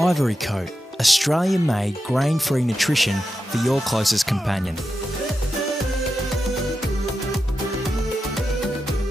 Ivory Coat, Australia-made grain free nutrition for your closest companion.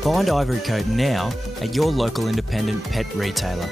Find Ivory Coat now at your local independent pet retailer.